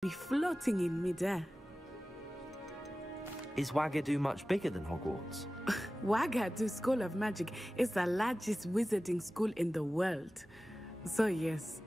be floating in midair. Is Wagadu much bigger than Hogwarts? Wagadu School of Magic is the largest wizarding school in the world. So yes,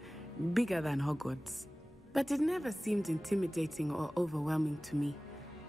bigger than Hogwarts. But it never seemed intimidating or overwhelming to me.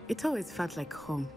It always felt like home.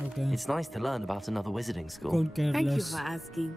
Okay. It's nice to learn about another wizarding school. Could care Thank you for asking.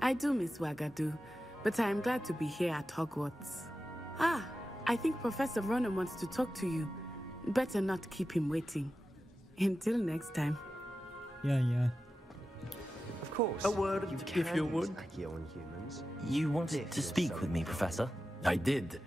I do miss Wagadu, but I am glad to be here at Hogwarts. Ah, I think Professor Ronen wants to talk to you. Better not keep him waiting. Until next time. Yeah, yeah. Of course. A word, you if you would. Accio on humans. You wanted to speak with me, Professor? I did.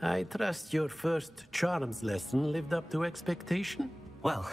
I trust your first charms lesson lived up to expectation? Well,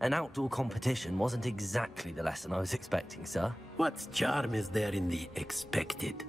an outdoor competition wasn't exactly the lesson I was expecting, sir. What charm is there in the expected?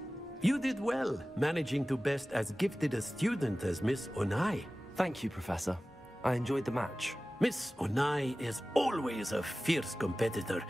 You did well, managing to best as gifted a student as Miss Onai. Thank you, Professor. I enjoyed the match. Miss Onai is always a fierce competitor,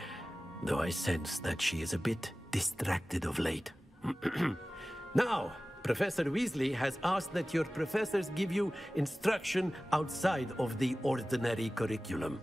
though I sense that she is a bit distracted of late. now, Professor Weasley has asked that your professors give you instruction outside of the ordinary curriculum.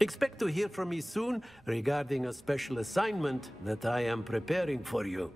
Expect to hear from me soon regarding a special assignment that I am preparing for you.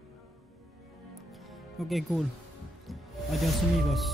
Okay, cool. Adios, amigos.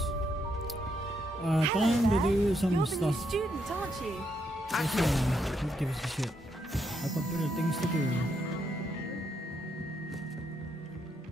Uh, time to do some You're stuff. the new student, aren't you? Yes, I am. Who gives a shit? I've got better things to do.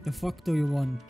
The fuck do you want?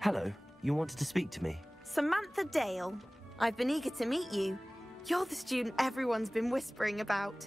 Hello, you wanted to speak to me? Samantha Dale. I've been eager to meet you. You're the student everyone's been whispering about.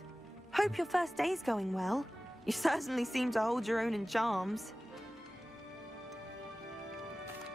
Hope your first day's going well. You certainly seem to hold your own in charms.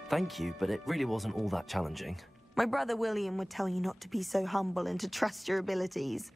Thank you, but it really wasn't all that challenging. My brother William would tell you not to be so humble and to trust your abilities.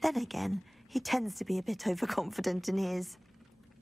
Then again, he tends to be a bit overconfident in his.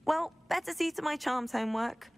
Well, better see to my charms homework.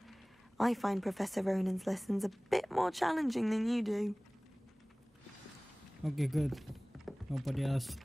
I find Professor Ronen's lessons a bit more challenging than you do. Okay, good. Nobody asked.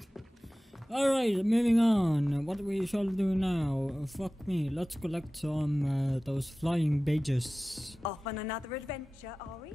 Alright, moving on. What we shall do now? Fuck me. Let's collect some uh, those flying pages. Off on another adventure, are we?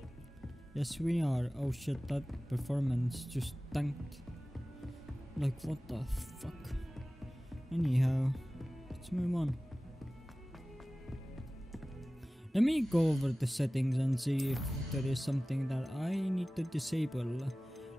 Yes, we are. Oh shit, that performance just tanked. Like, what the fuck? Anyhow, let's move on. Let me go over the settings and see if there is something that I need to disable.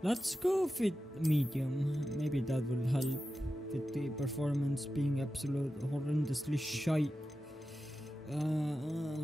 Let's go with medium. Maybe that will help with the performance being absolute horrendously shy. Uh,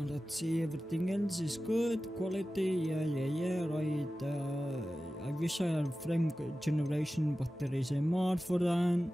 let's see, everything else is good. Quality, yeah, yeah, yeah, right. Uh, I wish I had frame generation, but there is a mod for that.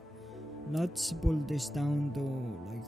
Let's pull this down to like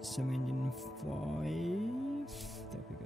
17.5. There we go.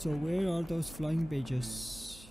So where are those flying pages?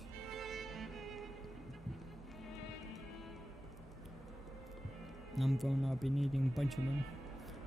I'm gonna be needing a bunch of them.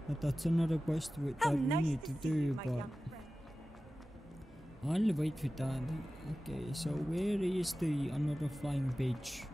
But that's another quest we, How that we need to to do, but. I'll wait for that. Okay, so where is the another flying page?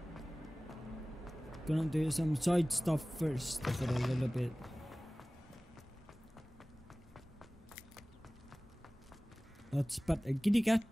Gonna do some side stuff first for a little bit. Let's pet a kitty cat.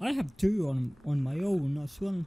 I have two on on my own as well,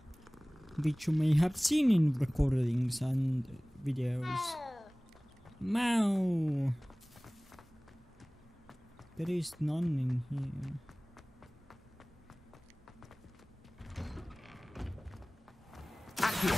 which you may have seen in recordings and videos. Meow. There is none in here. There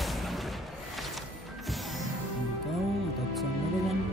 we go, that's another one.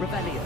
Revelio.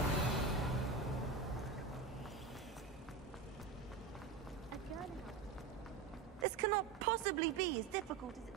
This cannot possibly be as difficult as it.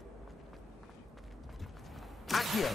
Accio.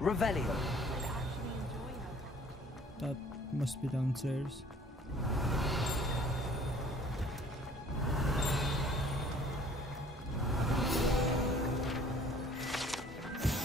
Revelio. That must be downstairs.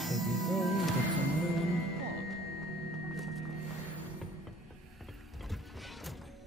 There we go, that's another one.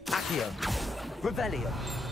Accio. Revelio.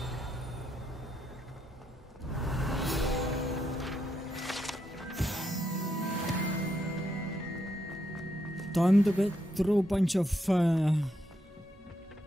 Time to get through a bunch of uh,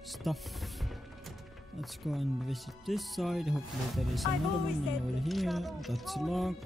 stuff. Let's go and visit this side. Hopefully there is another one over here. That's locked.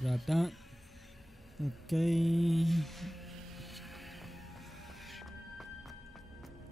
Grab that. Okay.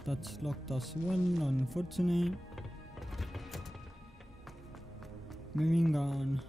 That's locked as well, unfortunate. Moving on.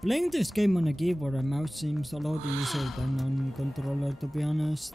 Playing this game on a keyboard and mouse seems a lot easier than on controller to be honest.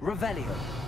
Revelio.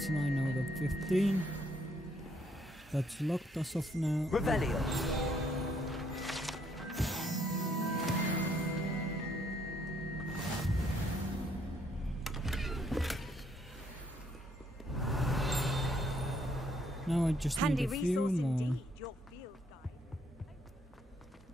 That's 9 out of 15. That's locked us off now. Revelio. Now I just Handy need a few more. indeed, your field guide.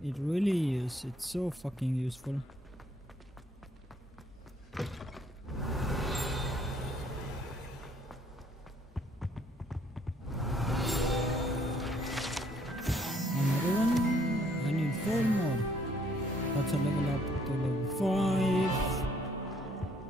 It really is. It's so fucking useful.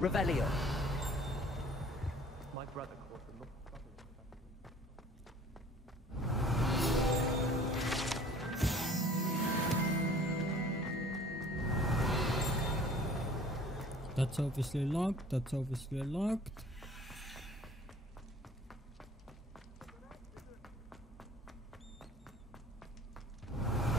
Revelio. My brother caught them. That's obviously locked. That's obviously locked.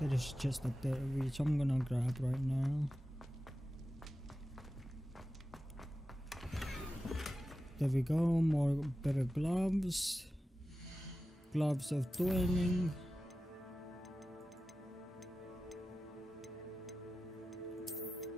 There is just up there which I'm gonna grab right now. There we go, more better gloves. Gloves of dwelling.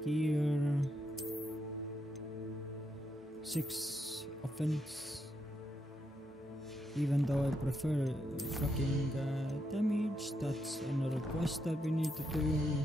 Gear. Six offense. Even though I prefer fucking uh, damage, that's another quest that we need to do.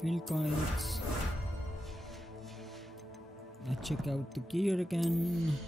Field guides. I check out the gear again.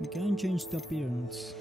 We can change the appearance.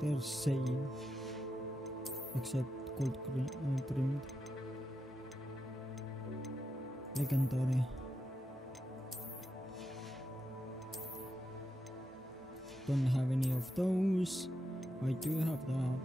They're same, except gold green, uh, trimmed. Legendary. Don't have any of those. I do have that.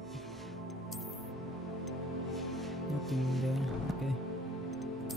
Nothing there. Okay.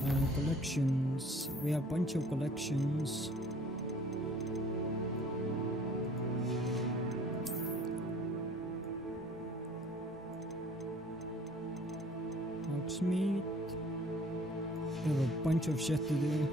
Uh, collections. We have bunch of collections. Hogsmeade. Have a bunch of shit to do.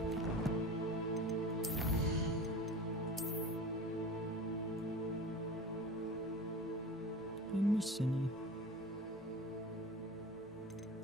Did I miss any?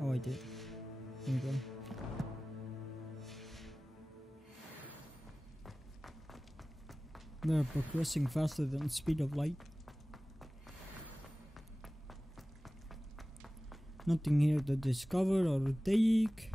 Oh, I did. There we go. We're progressing faster than speed of light. Nothing here to discover or take.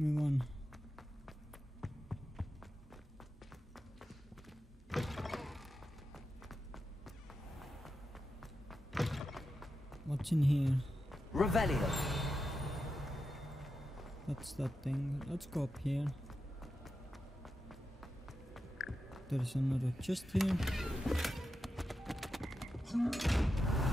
Move on. What's in here? Revelio. That's that thing. Let's go up here. There's another chest here.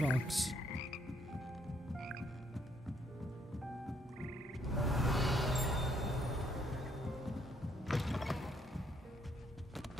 Rocks.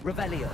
Revelio.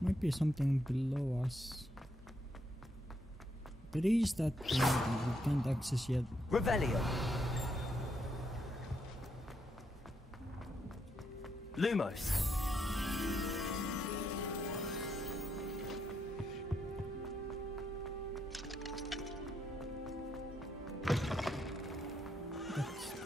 Might be something below us. There is that thing that we can't access yet. Revelio. Lumos.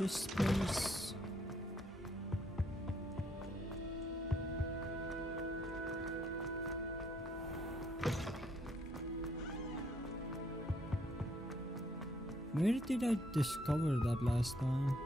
Where did I discover that last time?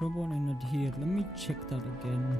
Probably not here. Let me check that again.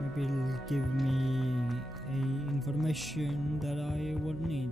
Maybe it'll give me a information that I would need.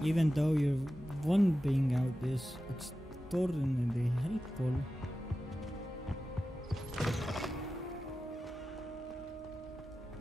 Even though your one being out is extraordinarily helpful.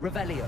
Revelio.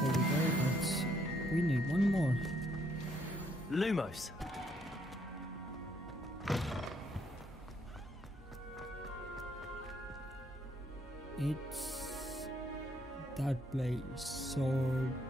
There we go. We need one more. Lumos. It's that place. So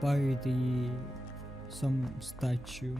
by the some statue.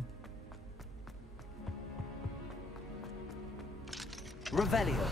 Revelio.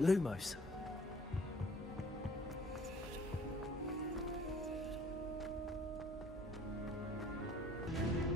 Lumos.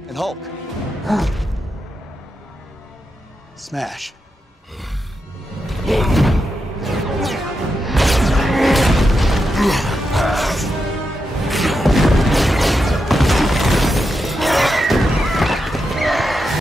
And Hulk. Smash.